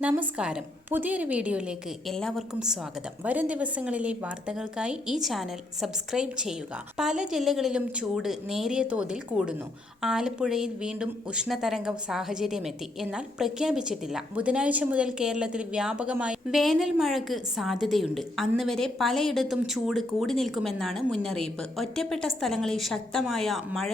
നമസ്കാരം. പുതിയൊരു വീഡിയോയിലേക്ക് എല്ലാവർക്കും സ്വാഗതം. വരും ദിവസങ്ങളിലെ വാർത്തകൾക്കായി ഈ ചാനൽ സബ്സ്ക്രൈബ് ചെയ്യുക. പല ജില്ലകളിലും ചൂട് നേരിയ തോതിൽ കൂടുന്നു. ആലപ്പുഴയിൽ വീണ്ടും ഉഷ്ണതരംഗം സാഹചര്യമെത്തി. എന്നാൽ പ്രഖ്യാപിച്ചിട്ടില്ല. ബുധനാഴ്ച മുതൽ കേരളത്തിൽ വ്യാപകമായി വേനൽ മഴയ്ക്ക് സാധ്യതയുണ്ട്. അന്ന് വരെ പലയിടത്തും ചൂട് കൂടി നിൽക്കുമെന്നാണ് മുന്നറിയിപ്പ്. ഒറ്റപ്പെട്ട സ്ഥലങ്ങളിൽ ശക്തമായ മഴ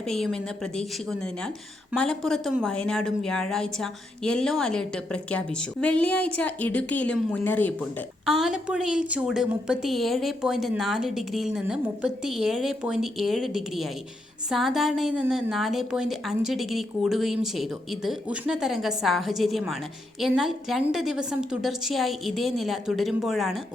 പെയ്യുമെന്ന് പ്രതീക്ഷിക്കുന്നതിനാൽ മലപ്പുറത്തും വയനാടും വ്യാഴാഴ്ച യെല്ലോ അലേർട്ട് പ്രഖ്യാപിച്ചു. വെള്ളിയാഴ്ച ഇടുക്കിയിലും മുന്നറിയിപ്പുണ്ട്. ആലപ്പുഴയിൽ ചൂട് മുപ്പത്തിയേഴ് പോയിന്റ് നാല് ഡിഗ്രിയിൽ നിന്ന് മുപ്പത്തിയേഴ് പോയിന്റ് ഏഴ് ഡിഗ്രിയായി. സാധാരണയിൽ നിന്ന് നാല് പോയിന്റ് അഞ്ച് ഡിഗ്രി കൂടുകയും ചെയ്തു. ഇത് ഉഷ്ണതരംഗ സാഹചര്യമാണ്. എന്നാൽ രണ്ട് ദിവസം തുടർച്ചയായി ഇതേ നില തുടരുമ്പോഴാണ്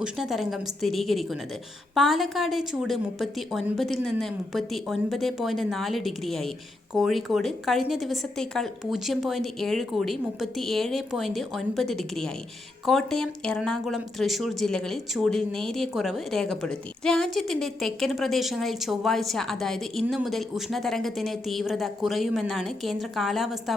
ഉഷ്ണതരംഗം സ്ഥിരീകരിക്കുന്നത്. പാലക്കാട് ചൂട് മുപ്പത്തി ഒൻപതിൽ നിന്ന് മുപ്പത്തി ഒൻപത് പോയിന്റ് നാല് ഡിഗ്രിയായി. കോഴിക്കോട് കഴിഞ്ഞ ദിവസത്തേക്കാൾ പൂജ്യം പോയിന്റ് ഏഴ് കൂടി മുപ്പത്തി ഏഴ് പോയിന്റ് ഒൻപത് ഡിഗ്രിയായി. കോട്ടയം എറണാകുളം തൃശൂർ ജില്ലകളിൽ ചൂടിൽ നേരിയ കുറവ് രേഖപ്പെടുത്തി. രാജ്യത്തിന്റെ തെക്കൻ പ്രദേശങ്ങളിൽ ചൊവ്വാഴ്ച അതായത് ഇന്നു മുതൽ ഉഷ്ണതരംഗത്തിന് തീവ്രത കുറയുമെന്നാണ് കേന്ദ്ര കാലാവസ്ഥാ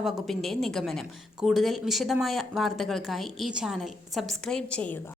വകുപ്പിന്റെ നിഗമനം. കൂടുതൽ വിശദമായ വാർത്തകൾക്കായി ഈ ചാനൽ സബ്സ്ക്രൈബ് ചെയ്യുക.